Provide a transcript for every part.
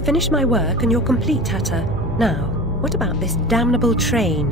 I've finished my work and you're complete, Hatter. Now, what about this damnable train?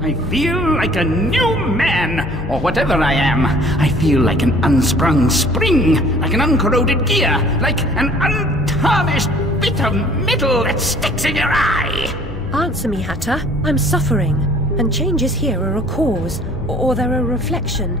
I feel like a new man, or whatever I am. I feel like an unsprung spring, like an uncorroded gear, like an untarnished bit of metal that sticks in your eye. Answer me, Hatter. I'm suffering, and changes here are a cause, or they're a reflection,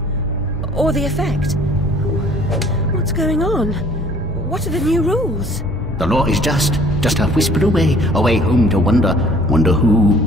or the effect. What's going on? What are the new rules? The law is just, just a whisper away, away home to wonder, wonder who,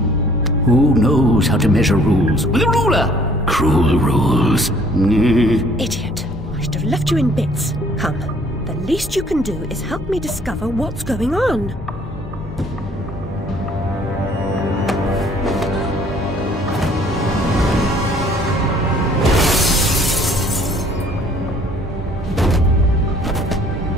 who knows how to measure rules with a ruler. Cruel rules. Mm. Idiot. I should have left you in bits. Come, the least you can do is help me discover what's going on.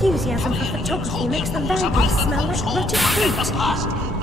Enthusiasm for photography makes the language smell like rotted fruit.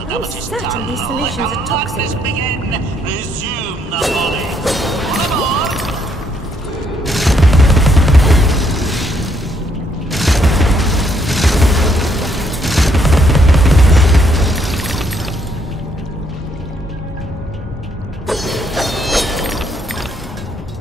I'm certain these solutions are toxic. Resume the volley. On.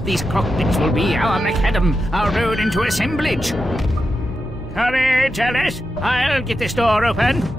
These cockpits will be our macadam, our road into assemblage. Courage, Alice. I'll get this door open.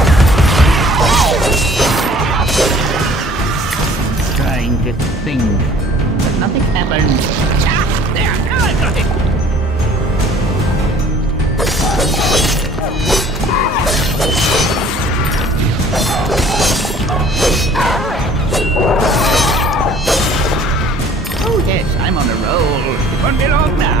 Won't be long now.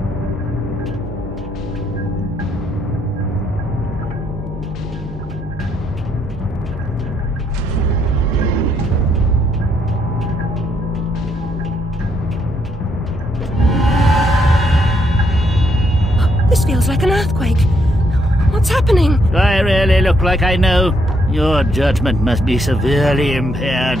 What's happening? I really look like I know? Your judgment must be severely impaired.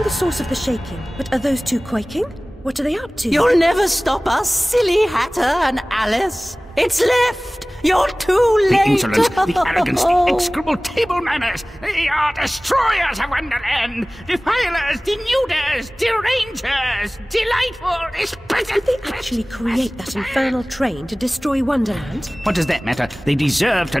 The source of the shaking, but are those two quaking? What are they up to? You'll never stop us, silly Hatter and Alice. It's left. You're too late. The late. insolence, the arrogance, the execrable table manners. They are destroyers of Wonderland, defilers, denuders, derangers, delightful, exquisite. Did they actually create that infernal train to destroy Wonderland? What does that matter? They deserve to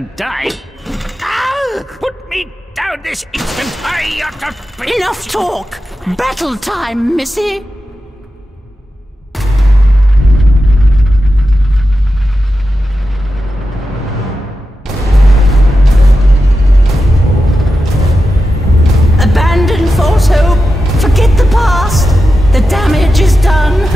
die. Ah! Put me down this instant! I ought to. Enough talk. Battle time, Missy.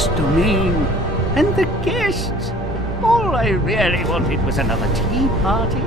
Precious domain. And the guests. All I really wanted was another tea party.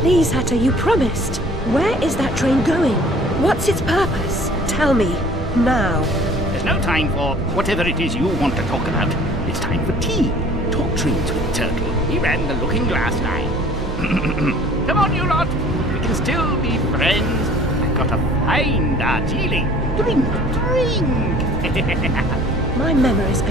Please, Hatter, you promised. Where is that train going? What's its purpose? Tell me. Now. There's no time for whatever it is you want to talk about. It's time for tea. Talk trains with Turtle. He ran the Looking Glass line. Come on, you lot. We can still be friends. I've got a fine Darjeeling. Drink, drink. My memories are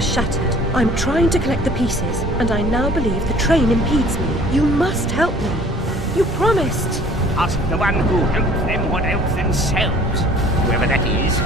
shattered. I'm trying to collect the pieces, and I now believe the train impedes me. You must help me. You promised. Ask the one who helped them what helped themselves, whoever that is.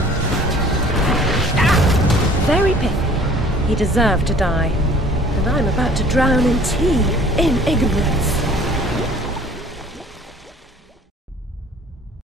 Ah! Very pithy. He deserved to die. And I'm about to drown in tea, in ignorance.